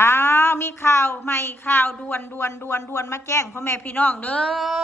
อ้าวมีข่าวใหม่ข่าวด่วนด่วนด่วนด่วนมาแจ้งพ่อแม่พี่น้องเด้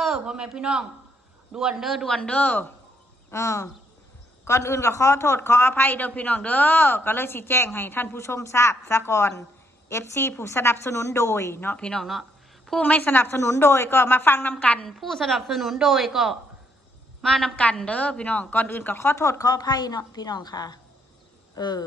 อพ่อแม่พี่น้องด่วนเด้อด่วนเด้อเออ ก่อนอื่นก็ขอโทษขออภัยเด้อพี่น้องเด้อก็เลยสิแจ้งให้ท่านผู้ชมทราบซะก่อน FC ผู้สนับสนุนโดยเนาะพี่น้องเนาะผู้ไม่สนับสนุนโดยก็มาฟังนำกัน ผู้สนับสนุนโดยก็มานำกันเด้อพี่น้องก่อนอื่นก็ขอโทษขออภัยเนาะพี่น้องค่ะ เออ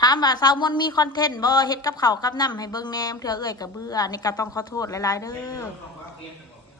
ถามว่าสาวมนต์มีคอนเทนต์บ่เฮ็ดกับเขาวกับน้ำให้เบิ่งแหนมเถื่อเอ้ยกับเบื่อนี่ก็ต้องขอโทษหลายๆเด้อ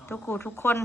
ทุกคู่ทุกคน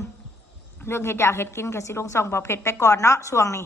เรื่องเฮ็ดอยากเฮ็ดกินก็สิลงส่องบ่เผ็ดไปก่อนเนาะช่วงนี้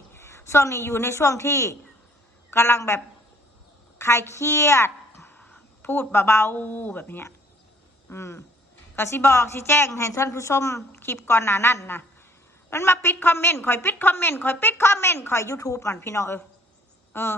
ช่วงนี้อยู่ในช่วงที่กำลังแบบคลายเครียด พูดเบาๆแบบเนี้ยอืมก็สิบอกสิแจ้งให้ท่านผู้ชมคลิปก่อนหน้านั้นนะมันมาปิดคอมเมนต์ข่อยปิดคอมเมนต์ข่อยปิดคอมเมนต์ข่อย YouTube มันพี่น้องเออเออ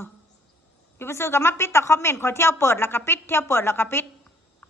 อยู่ไปซื้อกับมาปิดแต่คอมเมนต์ขอเที่ยวเปิดแล้วก็ปิดเที่ยวเปิดแล้วก็ปิด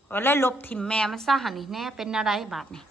ขอเลยลบทิ่มแม่มันซะหันนี่แน่เป็นอะไรบาทนี่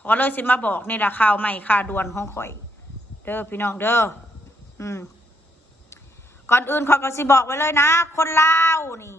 ขอเลยสิมาบอกนี่ละข่าวใหม่ข่าวด่วนของข่อย เด้อพี่น้องเด้ออืมก่อนอื่นขอยก็สิบอกไว้เลยนะ คนลาวนี่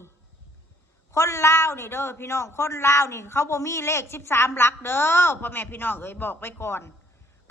คนลาวนี่เด้อพี่น้อง คนลาวนี่ เขาบ่มีเลขสิบสามหลักเด้อพ่อแม่พี่น้องเอ้ยบอกไว้ก่อน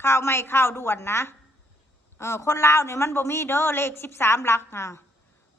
ข่าวใหม่ข่าวด่วนนะเออคนลาวนี่มันบ่มีเด้อเลขสิบสามหลักอะ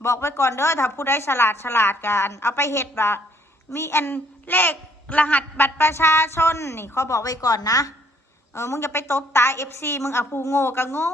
บอกไว้ก่อนเด้อถ้าผู้ใดฉลาดฉลาดกันเอาไปเฮ็ดว่ามีอันเลขรหัสบัตรประชาชนนี่เขาบอกไว้ก่อนนะ เออมึงอย่าไปตบตายเอฟซีมึงเอาผู้โง่ก็โง่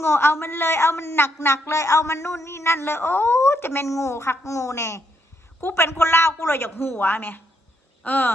โง่เอามันเลยเอามันหนักหนักเลยเอามันนู่นนี่นั่นเลย โอ้จะเป็นโง่คักโง่แน่กูเป็นคนเล่ากูเลยอยากหัวแม่เออ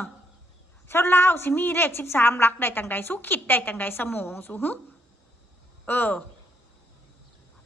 ชาวลาสิมีเลขสิบสามลักได้จังใดสู้คิดได้จังใดสมองสู้ฮึเออ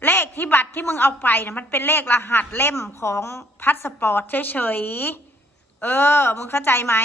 เลขที่บัตรที่มึงเอาไปนะมันเป็นเลขรหัสเล่มของพาสปอร์ตเฉยๆ เออ มึงเข้าใจไหม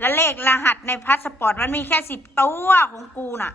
แล้วเลขรหัสในพาสปอร์ตมันมีแค่สิบตัวของกูน่ะ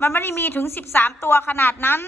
มันไม่ได้มีถึงสิบสามตัวขนาดนั้น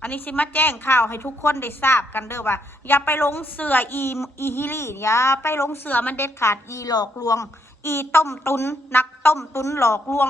อันนี้สิมาแจ้งข่าวให้ทุกคนได้ทราบกันเด้อว่า อย่าไปลงเสืออีอีฮิลี่อย่าไปลงเสือมันเด็ดขาดอีหลอกลวง อีต้มตุนนักต้มตุนหลอกลวง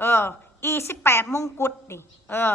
เออ อีสิบแปดมงกุฎนี่ เออ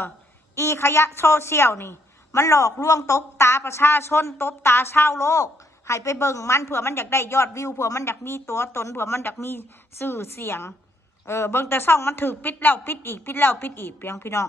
อีขยะโซเชียลนี่ มันหลอกลวงตบตาประชาชนตบตาชาวโลกให้ไปเบิ่งมันเผื่อมันอยากได้ยอดวิวเผื่อมันอยากมีตัวตนเผื่อมันอยากมีสื่อเสียง เออเบิ่งแต่ช่องมันถือปิดแล้วปิดอีกปิดแล้วปิดอีกเพียงพี่น้อง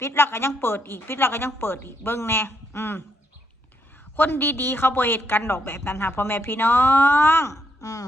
ปิดแล้วก็ยังเปิดอีกปิดแล้วก็ยังเปิดอีกเบิ่งแน่อืมคนดีๆ เขาบ่เหตุกันดอกแบบนั้นค่ะพ่อแม่พี่น้อง อืม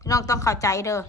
พี่น้องต้องเข้าใจเด้อ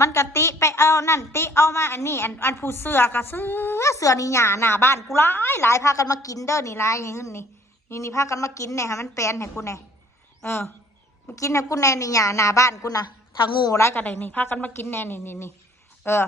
มันกะติไปเอานั่นติเอามาอันนี้อันอันผู้เสือกะเสือเสือนี่หยาหน้าบ้านกูหลายหลายพากันมากินเด้อนี่หลายอย่างนี้นี่นี่นี่พากันมากินเนี่ยค่ะมันแปลนให้กูแน่เออมากินให้กูแน่นี่หยาหน้าบ้านกูนะถ้างูร้ายกันเลยนี่พากันมากินแน่นี่นี่นี่เออ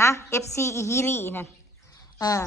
นะ FC อีฮิลี่นั่นเออ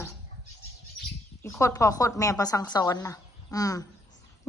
อีโคตรพอโคตรแม่ประสังสอนนะอืม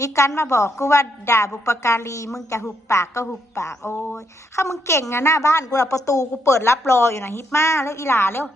มีการมาบอกกูว่าด่าบุปการีมึงจะหุบปากก็หุบปากโอ้ยถ้ามึงเก่งอะหน้าบ้านกูอะประตูกูเปิดรับรออยู่นะฮิปมาแล้วอีหลาเร็ว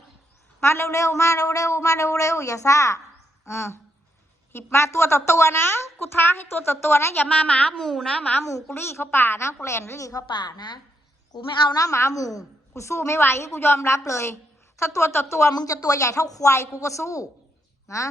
มาเร็วๆมาเร็วๆมาเร็วๆอย่าซ่าเออหิบมาตัวต่อตัวนะกูท้าให้ตัวต่อตัวนะ อย่ามาหมาหมูนะหมาหมูกูรีเข้าป่านะกูแลนรีเข้าป่านะกูไม่เอานะหมาหมูกูสู้ไม่ไหวกูยอมรับเลย ถ้าตัวต่อตัวมึงจะตัวใหญ่เท่าควายกูก็สู้นะ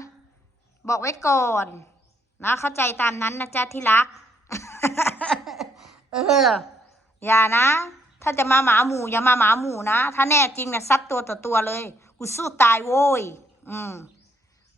บอกไว้ก่อน นะเข้าใจตามนั้นนะจ๊ะที่รัก เออ อย่านะ ถ้าจะมาหมาหมู่อย่ามาหมาหมู่นะ ถ้าแน่จริงเนะซัดตัวต่อตัวเลย กูสู้ตายโว้ย อืม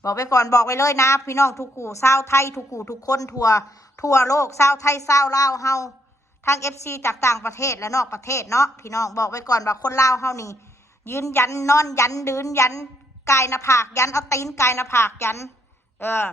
บอกไปก่อนบอกไปเลยนะ พี่น้องทุกกูเศร้าไทยทุกกูทุกคนทัวทั่วโลกเศร้าไทยเศร้าวลาเฮาทางเอฟซีจากต่างประเทศและนอกประเทศเนาะพี่น้องบอกไว้ก่อนว่าคนเล่าเฮานี่ ยืนยันนอนยันดืนยันกายหน้าผากยันเอาตีนกายหน้าผากยัน เออ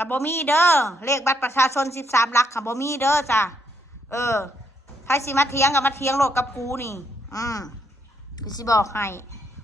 กับบ่มีเด้อเลขบัตรประชาชนสิบสามหลักค่ะบ่มีเด้อจ้ะเออใครสิมาเทียงกับมาเทียงโลกกับกูนี่ อืมกูสิบอกให้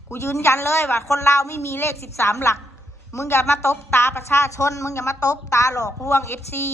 กูยืนยันเลยว่า คนลาวไม่มีเลขสิบสามหลัก มึงอย่ามาตบตาประชาชน มึงอย่ามาตบตาหลอกลวงเอฟซี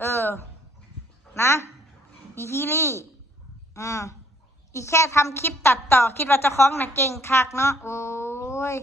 เออ นะ อีฮีลี่ อืมอีแค่ทำคลิปตัดต่อคิดว่าจะคล้องนะเก่งคักเนาะโอ้ย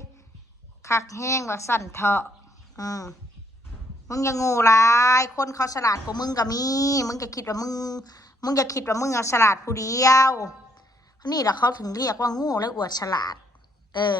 คักแห้งว่าสั่นเถอะอืม มึงอย่าโง่ร้าย คนเขาฉลาดกว่ามึงก็มี มึงจะคิดว่ามึง มึงจะคิดว่ามึงอะฉลาดผู้เดียวนี่แหละเขาถึงเรียกว่าโง่และอวดฉลาด เออ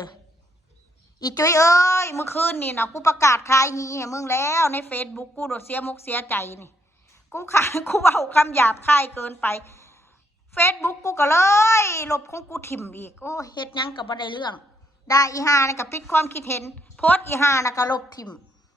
อีจุ้ยเอ้ย เมื่อคืนนี่นะกูประกาศขายฮีให้มึงแล้วในเฟซบุ๊กกูโดดเสียมกเสียใจนี่ กูขายกูเอาคำหยาบคายเกินไปเฟซบุ๊กกูก็เลยลบของกูถิ่มอีก โอ้เฮ็ดยังกับบ่ได้เรื่อง ได้อีหานะกับปิดความคิดเห็น โพสอีหานะก็ลบถิ่ม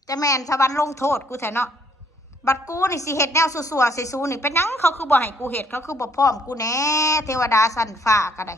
จะแมนชาวบ้านลงโทษกูแท้เนาะบัดกูนี่สิเฮ็ดแนวสัวๆใส่ซูนี่เป็นยังเขาคือบ่ให้กูเฮ็ดเขาคือบ่พร้อมกูแน่เทวดาสันฟ้าก็ได้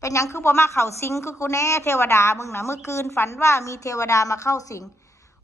เป็นยังคือบ่มาเข้าสิงคือกูแน่เทวดามึงนะเมื่อคืนฝันว่ามีเทวดามาเข้าสิง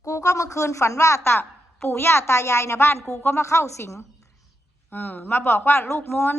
กูก็เมื่อคืนฝันว่าตาปู่ย่าตายายในบ้านกูก็มาเข้าสิงเออมาบอกว่าลูกมน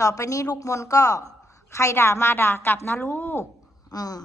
ต่อไปนี้ลูกมนก็ใครด่ามาด่ากลับนะลูก อืม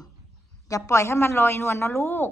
อย่าปล่อยให้มันลอยนวลนะลูก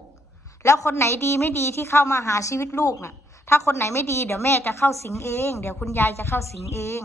แล้วคนไหนดีไม่ดีที่เข้ามาหาชีวิตลูกน่ะ ถ้าคนไหนไม่ดีเดี๋ยวแม่จะเข้าสิงเอง เดี๋ยวคุณยายจะเข้าสิงเอง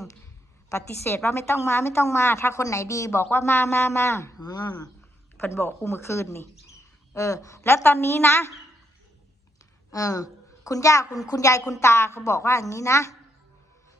ปฏิเสธว่าไม่ต้องมาไม่ต้องมา ถ้าคนไหนดีบอกว่ามามามาอืมเพิ่นบอกกูเมื่อคืนนี่เออ แล้วตอนนี้นะ เออ คุณย่าคุณคุณยายคุณตาเขาบอกว่าอย่างนี้นะ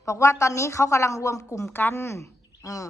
บอกว่าตอนนี้เขากำลังรวมกลุ่มกัน เออ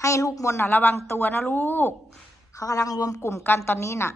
ให้ลูกมนต์น่ะ ระวังตัวนะลูกเขากำลังรวมกลุ่มกันตอนนี้น่ะ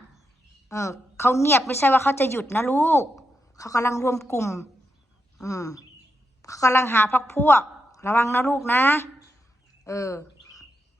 เออเขาเงียบไม่ใช่ว่าเขาจะหยุดนะลูก เขากำลังรวมกลุ่ม อืมเขากำลังหาพักพวก ระวังนะลูกนะ เออ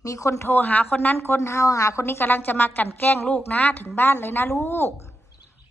มีคนโทรหาคนนั้นคนเฮาหา คนนี้กำลังจะมากันแกล้งลูกนะ ถึงบ้านเลยนะลูก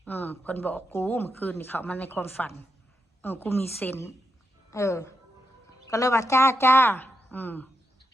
เอืมคนบอกกูเมื่อคืนนี่เขามาในความฝัน เออ กูมีเซนเออ ก็เลยว่าจ้าจ้า อืม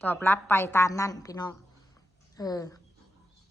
ตอบรับไปตามนั่นพี่น้อง เออ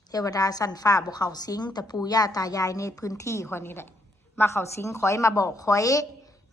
เทวดาสันฟ้าบอกเขาสิงแต่ปู่ย่าตายายในพื้นที่คนนี้แหละ มาเขาสิงขอยมาบอกขอย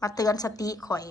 มาเตือนสติขอย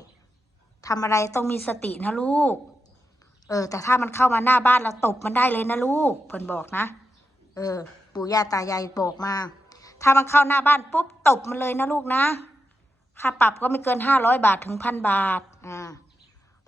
ทำอะไรต้องมีสตินะลูก เออ แต่ถ้ามันเข้ามาหน้าบ้านเราตบมันได้เลยนะลูกเพิ่นบอกนะ เออ ปู่ย่าตายายบอกมา ถ้ามันเข้าหน้าบ้านปุ๊บตบมันเลยนะลูกนะ ค่าปรับก็ไม่เกินห้าร้อยบาทถึงพันบาท อ่า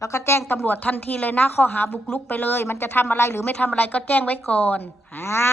แล้วก็แจ้งตำรวจทันทีเลยนะข้อหาบุกรุกไปเลย มันจะทำอะไรหรือไม่ทำอะไรก็แจ้งไว้ก่อนอ่า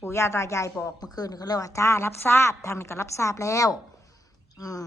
ปู่ย่าตายายบอกเมื่อคืนเขาเรียกว่าจ้ารับทราบทางนี้ก็รับทราบแล้ว อืม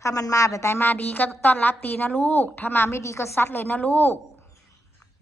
ถ้ามันมาแบบไหนมาดีก็ต้อนรับดีนะลูก ถ้ามาไม่ดีก็ซัดเลยนะลูก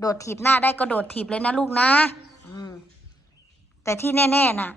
โดดถีบหน้าได้ก็โดดถีบเลยนะลูกนะ อืม แต่ที่แน่ๆน่ะ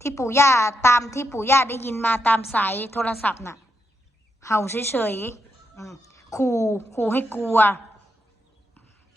ที่ปู่ย่าตามที่ปู่ย่าได้ยินมาตามสายโทรศัพท์น่ะ เห่าเฉยๆอืม ขู่ขู่ให้กลัว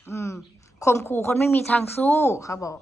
อืมข่มขู่คนไม่มีทางสู้เขาบอก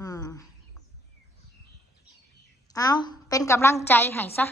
อืม เอาเป็นกำลังใจให้ซะ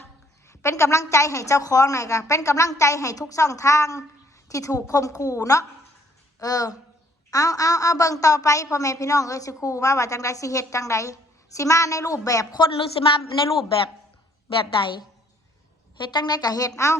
เป็นกำลังใจให้เจ้าของหน่อยกะเป็นกำลังใจให้ทุกช่องทาง ที่ถูกข่มขู่เนาะ เออ เอาเอาเอาเบิ่งต่อไปพ่อแม่พี่น้องเอ้ยสิครูว่าว่าจังใดสิเฮ็ดจังใดสิมาในรูปแบบคนหรือสิมาในรูปแบบแบบใดเฮ็ดจังใดก็เฮ็ดเอ้า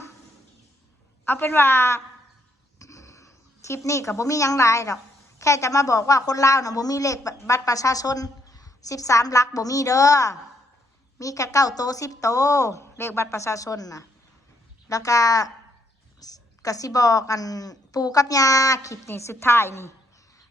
เอาเป็นว่าคลิปนี้กับบ่มียังหลายดอก แค่จะมาบอกว่าคนลาวน่ะบ่มีเลขบัตรประชาชนสิบสามหลักบ่มีเด้อมีแค่เก้าโตสิบโต เลขบัตรประชาชนนะแล้วก็กสิบอกกันปูกับยาคลิปนี้สุดท้ายนี่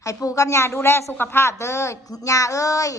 ให้ปูกับยาดูแลสุขภาพเด้อยาเอ้ย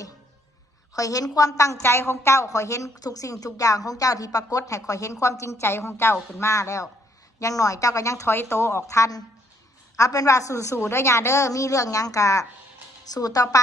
ขอยเห็นความตั้งใจของเจ้าขอยเห็นทุกสิ่งทุกอย่างของเจ้าที่ปรากฏให้ขอยเห็นความจริงใจของเจ้าขึ้นมาแล้ว ยังหน่อยเจ้าก็ยังถอยโตออกทัน เอาเป็นว่าสู่ๆเด้อยาเด้อมีเรื่องยังกะสู่ต่อไป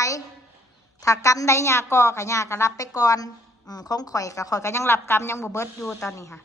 ถ้ากรรมได้ยากอกะยาก็รับไปก่อนอืมของข่อยกับข่อยก็ยังรับกรรมยังบ่เบิดอยู่ตอนนี้ค่ะ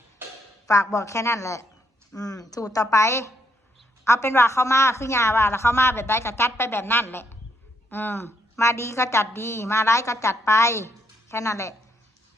ฝากบอกแค่นั้นแหละ อืม สู่ต่อไป เอาเป็นว่าเข้ามาคือยาว่า แล้วเข้ามาแบบใดก็จัดไปแบบนั่นแหละ อืมมาดีก็จัดดี มาร้ายก็จัดไป แค่นั้นแหละ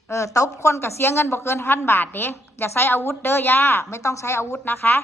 เออตบคนกับเสียเงินบ่เกินพันบาทเด้อย่าใช้อาวุธเด้อย่าไม่ต้องใช้อาวุธนะคะ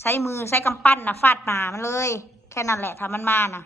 ใช้มือใช้กำปั้นนะฟาดหมามันเลย แค่นั้นแหละถ้ามันมานะ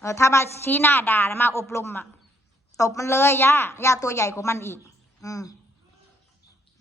เออถ้ามาชี้หน้าด่านะมาอบรมอะตบมันเลยย่าย่าตัวใหญ่กว่ามันอีก อืม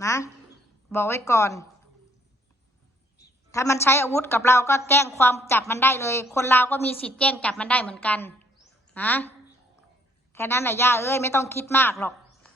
นะ บอกไว้ก่อน ถ้ามันใช้อาวุธกับเราก็แจ้งความจับมันได้เลย คนเราก็มีสิทธิ์แจ้งจับมันได้เหมือนกันนะแค่นั้นแหละย่าเอ้ยไม่ต้องคิดมากหรอก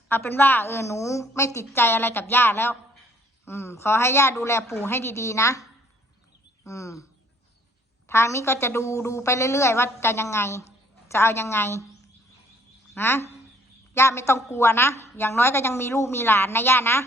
เอาเป็นว่า เออหนูไม่ติดใจอะไรกับย่าแล้ว อืม ขอให้ย่าดูแลปู่ให้ดีๆนะ อืม ทางนี้ก็จะดูดูไปเรื่อยๆว่าจะยังไง จะเอายังไง นะย่าไม่ต้องกลัวนะ อย่างน้อยก็ยังมีลูกมีหลานนะย่านะ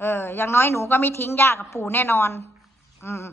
เออ อย่างน้อยหนูก็ไม่ทิ้งย่ากับปู่แน่นอน อืม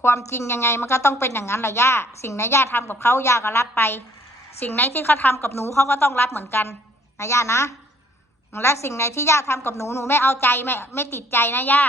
ความจริงยังไงมันก็ต้องเป็นอย่างนั้นแหละย่า สิ่งไหนย่าทำกับเขาย่าก็รับไป สิ่งไหนที่เขาทำกับหนูเขาก็ต้องรับเหมือนกัน นะย่านะ และสิ่งไหนที่ย่าทำกับหนูหนูไม่เอาใจไม่ไม่ติดใจนะย่า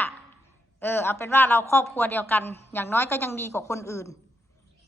เออเอาเป็นว่าเราครอบครัวเดียวกัน อย่างน้อยก็ยังดีกว่าคนอื่น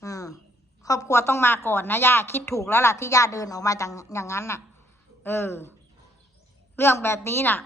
อืมครอบครัวต้องมาก่อนนะย่าคิดถูกแล้วล่ะที่ย่าเดินออกมาจากอย่างนั้นน่ะ เออ เรื่องแบบนี้น่ะ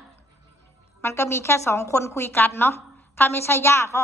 มันก็มีแค่สองคนคุยกันเนาะถ้าไม่ใช่ย่าก็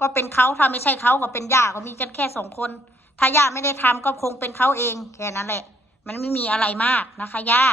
ก็เป็นเขาถ้าไม่ใช่เขาก็เป็นย่าก็มีกันแค่สองคน ถ้าย่าไม่ได้ทำก็คงเป็นเขาเองแค่นั้นแหละ มันไม่มีอะไรมากนะคะย่า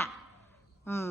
อืม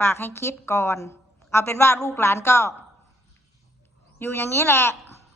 ฝากให้คิดก่อน เอาเป็นว่าลูกหลานก็ อยู่อย่างนี้แหละ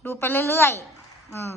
ดูไปเรื่อยๆอืม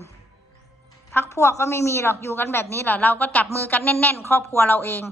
พักพวกก็ไม่มีหรอกอยู่กันแบบนี้แหละเราก็จับมือกันแน่น ๆ ครอบครัวเราเอง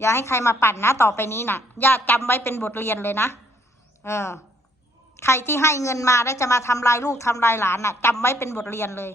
อย่าให้ใครมาปั่นนะต่อไปนี้นะ่ะญาติจำไว้เป็นบทเรียนเลยนะเออ ใครที่ให้เงินมาแล้วจะมาทำลายลูกทำลายหลานน่ะจำไว้เป็นบทเรียนเลย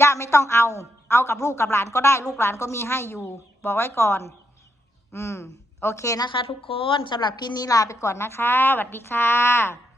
ย่าไม่ต้องเอา เอากับลูกกับหลานก็ได้ลูกหลานก็มีให้อยู่ บอกไว้ก่อน อืม โอเคนะคะ ทุกคนสำหรับคลิปนี้ลาไปก่อนนะคะสวัสดีค่ะ